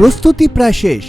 প্রস্তুতি প্রায় শেষ।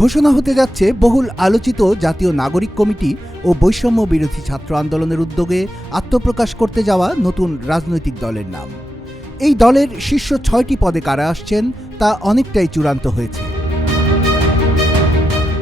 ঘোষণা হতে যাচ্ছে, বহুল আলোচিত জাতীয় নাগরিক কমিটি ও বৈষম্য বিরোধী ছাত্র আন্দোলনের উদ্যোগে আত্মপ্রকাশ করতে যাওয়া নতুন রাজনৈতিক দলের নাম। এই দলের শীর্ষ ছয়টি পদে কারা আসছেন, তা অনেকটাই চূড়ান্ত হয়েছে।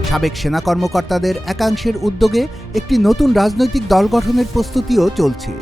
সাবেক সেনা কর্মকর্তাদের একাংশের উদ্যোগে একটি নতুন রাজনৈতিক দল গঠনের প্রস্তুতিও চলছে।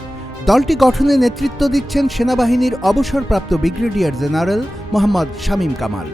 দলটি গঠনে নেতৃত্ব দিচ্ছেন সেনাবাহিনীর অবসরপ্রাপ্ত ব্রিগেডিয়ার জেনারেল মোহাম্মদ শামীম কামাল।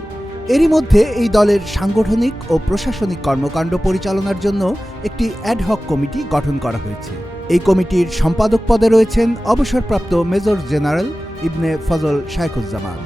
এরই মধ্যে এই দলের সাংগঠনিক ও প্রশাসনিক কর্মকাণ্ড পরিচালনার জন্য একটি অ্যাডহক কমিটি গঠন করা হয়েছে। এই কমিটির সম্পাদক পদে রয়েছেন অবসরপ্রাপ্ত মেজর জেনারেল ইবনে ফজল শাইখুজ্জামান।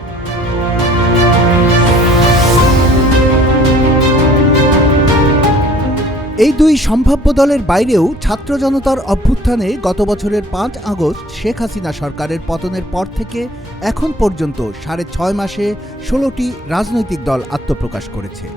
এই দুই সম্ভাব্য দলের বাইরেও ছাত্র জনতার অভ্যুত্থানে গত বছরের পাঁচ আগস্ট শেখ হাসিনা সরকারের পতনের পর থেকে এখন পর্যন্ত সাড়ে ছয় মাসে ষোলোটি রাজনৈতিক দল আত্মপ্রকাশ করেছে।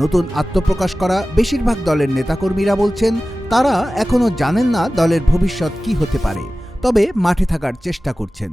নতুন আত্মপ্রকাশ করা বেশিরভাগ দলের নেতাকর্মীরা বলছেন, তারা এখনও জানেন না দলের ভবিষ্যৎ কি হতে পারে, তবে মাঠে থাকার চেষ্টা করছেন।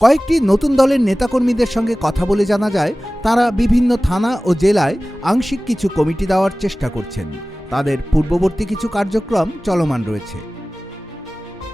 কয়েকটি নতুন দলের নেতাকর্মীদের সঙ্গে কথা বলে জানা যায়, তারা বিভিন্ন থানা ও জেলায় আংশিক কিছু কমিটি দেওয়ার চেষ্টা করছেন। তাদের পূর্ববর্তী কিছু কার্যক্রম চলমান রয়েছে।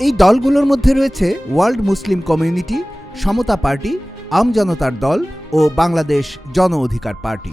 এই দলগুলোর মধ্যে রয়েছে world Muslim community, Samata party, আম জনতার দল ও বাংলাদেশ জন অধিকার পার্টি।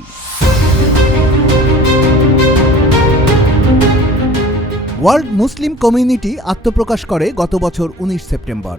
ওয়ার্ল্ড মুসলিম কমিউনিটি আত্মপ্রকাশ করে গত বছর উনিশ সেপ্টেম্বর।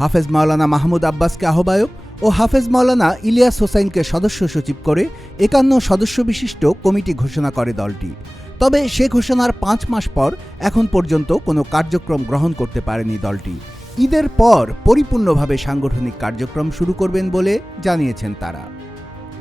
হাফেজ মাওলানা মাহমুদ আব্বাসকে আহ্বায়ক ও হাফেজ মাওলানা ইলিয়াস হোসাইনকে সদস্য সচিব করে একান্ন সদস্য বিশিষ্ট কমিটি ঘোষণা করে দলটি। তবে সে ঘোষণার পাঁচ মাস পর এখন পর্যন্ত কোনো কার্যক্রম গ্রহণ করতে পারেনি দলটি। ঈদের পর পরিপূর্ণভাবে সাংগঠনিক কার্যক্রম শুরু করবেন বলে জানিয়েছেন তারা।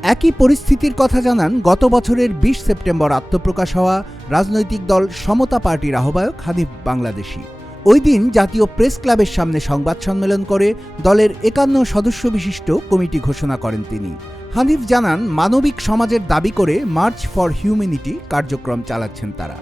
একই পরিস্থিতির কথা জানান গত বছরের বিশ সেপ্টেম্বর আত্মপ্রকাশ হওয়া রাজনৈতিক দল সমতা পার্টির আহ্বায়ক হানিফ বাংলাদেশি। ওই দিন জাতীয় প্রেস ক্লাবের সামনে সংবাদ সম্মেলন করে দলের একান্ন সদস্য বিশিষ্ট কমিটি ঘোষণা করেন তিনি। হানিফ জানান, মানবিক সমাজের দাবি করে মার্চ ফর হিউম্যানিটি কার্যক্রম চালাচ্ছেন তারা।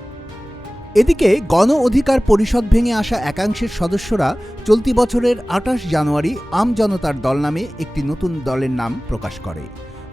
এদিকে গণ অধিকার পরিষদ ভেঙে আসা একাংশের সদস্যরা চলতি বছরের আঠাশ জানুয়ারি আম জনতার দল নামে একটি নতুন দলের নাম প্রকাশ করে।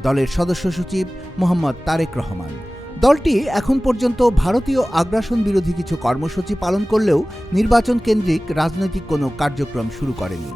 দলের সদস্য সচিব মোহাম্মদ তারেক রহমান। দলটি এখন পর্যন্ত ভারতীয় আগ্রাসন বিরোধী কিছু কর্মসূচি পালন করলেও নির্বাচন কেন্দ্রিক রাজনৈতিক কোনো কার্যক্রম শুরু করেনি।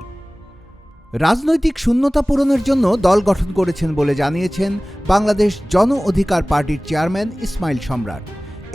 রাজনৈতিক শূন্যতা পূরণের জন্য দল গঠন করেছেন বলে জানিয়েছেন বাংলাদেশ জন অধিকার পার্টির চেয়ারম্যান ইসমাইল সম্রাট।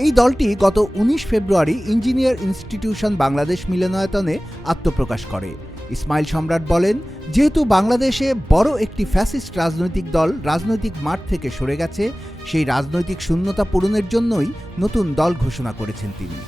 এই দলটি গত উনিশ ফেব্রুয়ারি ইঞ্জিনিয়ার ইনস্টিটিউশন বাংলাদেশ মিলনায়তনে আত্মপ্রকাশ করে। ইসমাইল সম্রাট বলেন, যেহেতু বাংলাদেশে বড় একটি ফ্যাসিস্ট রাজনৈতিক দল রাজনৈতিক মাঠ থেকে সরে গেছে, সেই রাজনৈতিক শূন্যতা পূরণের জন্যই নতুন দল ঘোষণা করেছেন তিনি।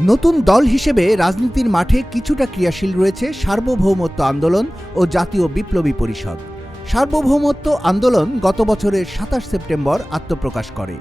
নতুন দল হিসেবে রাজনীতির মাঠে কিছুটা ক্রিয়াশীল রয়েছে সার্বভৌমত্ব আন্দোলন ও জাতীয় বিপ্লবী পরিষদ। সার্বভৌমত্ব আন্দোলন গত বছরের সাতাশ সেপ্টেম্বর আত্মপ্রকাশ করে।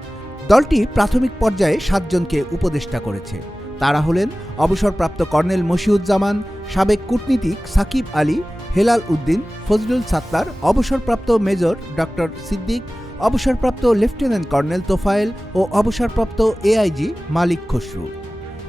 দলটি প্রাথমিক পর্যায়ে সাতজনকে উপদেষ্টা করেছে। তারা হলেন অবসরপ্রাপ্ত কর্নেল মশিউজ্জামান, সাবেক কূটনীতিক সাকিব আলী, হেলাল উদ্দিন, ফজলুল সাত্তার, অবসরপ্রাপ্ত মেজর ডক্টর সিদ্দিক, অবসরপ্রাপ্ত লেফটেন্যান্ট কর্নেল তোফায়েল ও অবসরপ্রাপ্ত এআইজি মালিক খসরু।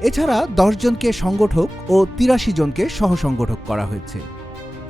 এছাড়া দশজনকে সংগঠক ও তিরাশি জনকে সহসংগঠক করা হয়েছে।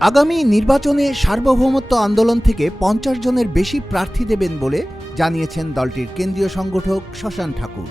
আগামী নির্বাচনে সার্বভৌমত্ব আন্দোলন থেকে পঞ্চাশ জনের বেশি প্রার্থী দেবেন বলে জানিয়েছেন দলটির কেন্দ্রীয় সংগঠক শশান ঠাকুর।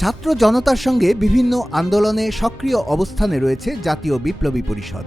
ছাত্র জনতার সঙ্গে বিভিন্ন আন্দোলনে সক্রিয় অবস্থানে রয়েছে জাতীয় বিপ্লবী পরিষদ।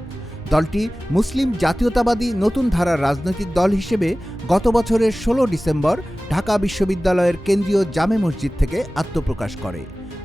দলটি মুসলিম জাতীয়তাবাদী নতুন ধারার রাজনৈতিক দল হিসেবে গত বছরের ষোলো ডিসেম্বর ঢাকা বিশ্ববিদ্যালয়ের কেন্দ্রীয় জামে মসজিদ থেকে আত্মপ্রকাশ করে।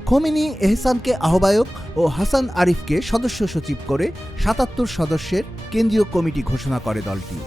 খমিনি, এহসানকে আহ্বায়ক ও হাসান আরিফকে সদস্য সচিব করে সাতাত্তর সদস্যের কেন্দ্রীয় কমিটি ঘোষণা করে দলটি।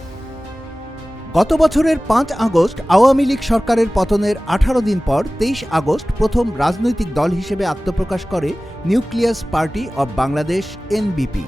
গত বছরের পাঁচ আগস্ট আওয়ামী লীগ সরকারের পতনের আঠারো দিন পর তেইশ আগস্ট প্রথম রাজনৈতিক দল হিসেবে আত্মপ্রকাশ করে nucleus party of Bangladesh, NBP.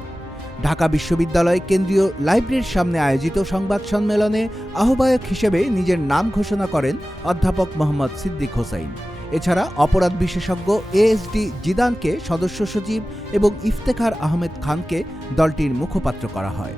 Dhaka বিশ্ববিদ্যালয় কেন্দ্রীয় লাইব্রেরির সামনে আয়োজিত সংবাদ সম্মেলনে আহ্বায়ক হিসেবে নিজের নাম ঘোষণা করেন অধ্যাপক মোহাম্মদ সিদ্দিক হোসাইন। এছাড়া অপরাধ বিশেষজ্ঞ এএসডি জিদানকে সদস্য সচিব এবং ইফতেখার আহমেদ খানকে দলটির মুখপাত্র করা হয়।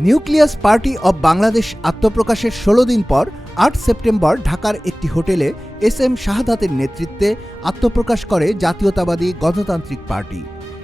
নিউক্লিয়াস পার্টি অব বাংলাদেশ আত্মপ্রকাশের ষোলো দিন পর আট সেপ্টেম্বর ঢাকার একটি হোটেলে এস এম শাহাদাতের নেতৃত্বে আত্মপ্রকাশ করে জাতীয়তাবাদী গণতান্ত্রিক পার্টি।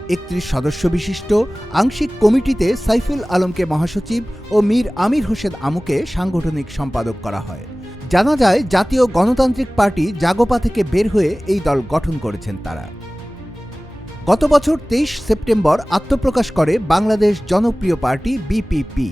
একত্রিশ সদস্য বিশিষ্ট আংশিক কমিটিতে সাইফুল আলমকে মহাসচিব ও মীর আমির হোসেন আমুকে সাংগঠনিক সম্পাদক করা হয়। জানা যায়, জাতীয় গণতান্ত্রিক পার্টি জাগোপা থেকে বের হয়ে এই দল গঠন করেছেন তারা। গত বছর তেইশ সেপ্টেম্বর আত্মপ্রকাশ করে বাংলাদেশ জনপ্রিয় পার্টি বিপিপি।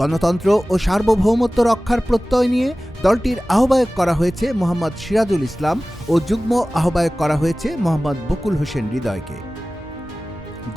গণতন্ত্র ও সার্বভৌমত্ব রক্ষার প্রত্যয় নিয়ে দলটির আহ্বায়ক করা হয়েছে মোহাম্মদ সিরাজুল ইসলাম ও যুগ্ম আহ্বায়ক করা হয়েছে মোহাম্মদ বকুল হোসেন হৃদয়কে।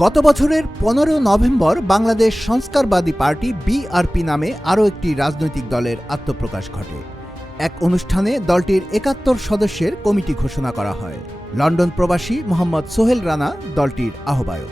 গত বছরের পনেরো নভেম্বর বাংলাদেশ সংস্কারবাদী পার্টি বিআরপি নামে আরও একটি রাজনৈতিক দলের আত্মপ্রকাশ ঘটে। এক অনুষ্ঠানে দলটির একাত্তর সদস্যের কমিটি ঘোষণা করা হয়। লন্ডন প্রবাসী মোহাম্মদ সোহেল রানা দলটির আহ্বায়ক।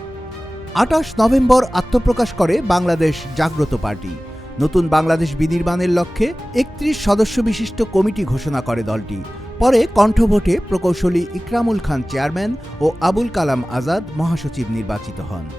আটাশ নভেম্বর আত্মপ্রকাশ করে বাংলাদেশ জাগ্রত পার্টি। নতুন বাংলাদেশ বিনির্মাণের লক্ষ্যে একত্রিশ সদস্য বিশিষ্ট কমিটি ঘোষণা করে দলটি। পরে কণ্ঠভোটে প্রকৌশলী ইকরামুল খান চেয়ারম্যান ও আবুল কালাম আজাদ মহাসচিব নির্বাচিত হন।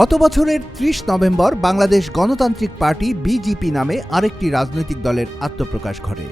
গত বছরের ত্রিশ নভেম্বর বাংলাদেশ গণতান্ত্রিক পার্টি বিজিপি নামে আরেকটি রাজনৈতিক দলের আত্মপ্রকাশ ঘটে।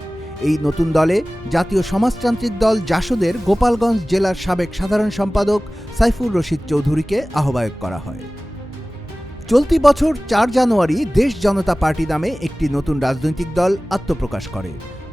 এই নতুন দলে জাতীয় সমাজতান্ত্রিক দল জাসদের গোপালগঞ্জ জেলার সাবেক সাধারণ সম্পাদক সাইফুর রশিদ চৌধুরীকে আহ্বায়ক করা হয়। চলতি বছর চার জানুয়ারি দেশ জনতা পার্টি নামে একটি নতুন রাজনৈতিক দল আত্মপ্রকাশ করে।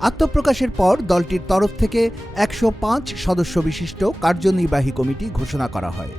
আত্মপ্রকাশের পর দলটির তরফ থেকে একশো পাঁচ সদস্য বিশিষ্ট কার্যনির্বাহী কমিটি ঘোষণা করা হয়।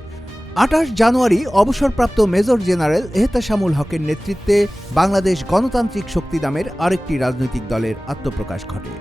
আঠাশ জানুয়ারি অবসরপ্রাপ্ত মেজর জেনারেল এহতাশামুল হকের নেতৃত্বে বাংলাদেশ গণতান্ত্রিক শক্তি নামের আরেকটি রাজনৈতিক দলের আত্মপ্রকাশ ঘটে।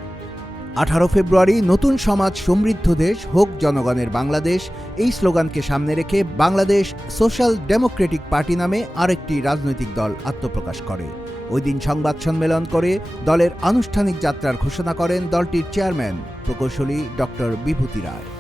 আঠারো ফেব্রুয়ারি নতুন সমাজ সমৃদ্ধ দেশ হোক জনগণের বাংলাদেশ, এই স্লোগানকে সামনে রেখে বাংলাদেশ সোশ্যাল ডেমোক্রেটিক পার্টি নামে আরেকটি রাজনৈতিক দল আত্মপ্রকাশ করে। ওই দিন সংবাদ সম্মেলন করে দলের আনুষ্ঠানিক যাত্রার ঘোষণা করেন দলটির চেয়ারম্যান প্রকৌশলী ডক্টর বিভূতি রায়।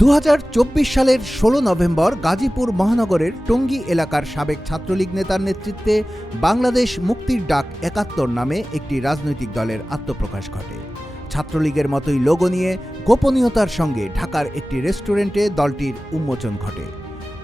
দু হাজার চব্বিশ সালের ষোলো নভেম্বর গাজীপুর মহানগরের টঙ্গী এলাকার সাবেক ছাত্রলীগ নেতার নেতৃত্বে বাংলাদেশ মুক্তির ডাক একাত্তর নামে একটি রাজনৈতিক দলের আত্মপ্রকাশ ঘটে। ছাত্রলীগের মতোই লোগো নিয়ে গোপনীয়তার সঙ্গে ঢাকার একটি রেস্টুরেন্টে দলটির উন্মোচন ঘটে।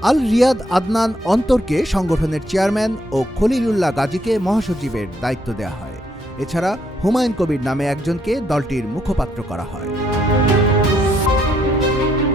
আল রিয়াদ আদনান অন্তরকে সংগঠনের চেয়ারম্যান ও খলিলুল্লাহ গাজীকে মহাসচিবের দায়িত্ব দেওয়া হয়। এছাড়া হুমায়ুন কবির নামে একজনকে দলটির মুখপাত্র করা হয়।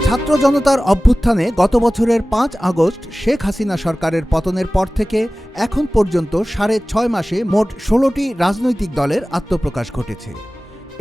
ছাত্র জনতার অভ্যুত্থানে গত বছরের পাঁচ আগস্ট শেখ হাসিনা সরকারের পতনের পর থেকে এখন পর্যন্ত সাড়ে ছয় মাসে মোট ষোলোটি রাজনৈতিক দলের আত্মপ্রকাশ ঘটেছে।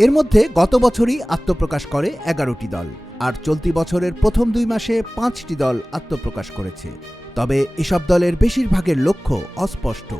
এর মধ্যে গত বছরই আত্মপ্রকাশ করে এগারোটি দল, আর চলতি বছরের প্রথম দুই মাসে পাঁচটি দল আত্মপ্রকাশ করেছে। তবে এসব দলের বেশিরভাগের লক্ষ্য অস্পষ্ট।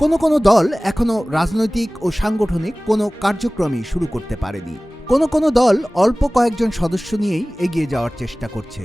কোনো কোনো দল এখনও রাজনৈতিক ও সাংগঠনিক কোনো কার্যক্রমই শুরু করতে পারেনি। কোনো কোনো দল অল্প কয়েকজন সদস্য নিয়েই এগিয়ে যাওয়ার চেষ্টা করছে।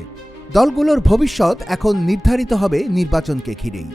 দলগুলোর ভবিষ্যৎ এখন নির্ধারিত হবে নির্বাচনকে ঘিরেই।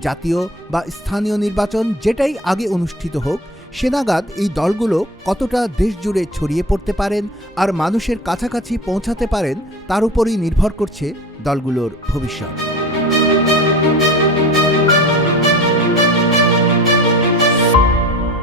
জাতীয় বা স্থানীয় নির্বাচন যেটাই আগে অনুষ্ঠিত হোক সেনাগাদ এই দলগুলো কতটা দেশ জুড়ে ছড়িয়ে পড়তে পারেন আর মানুষের কাছাকাছি পৌঁছাতে পারেন, তার উপরই নির্ভর করছে দলগুলোর ভবিষ্যৎ।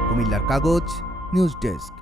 কুমিল্লার কাগজ, নিউজ ডেস্ক।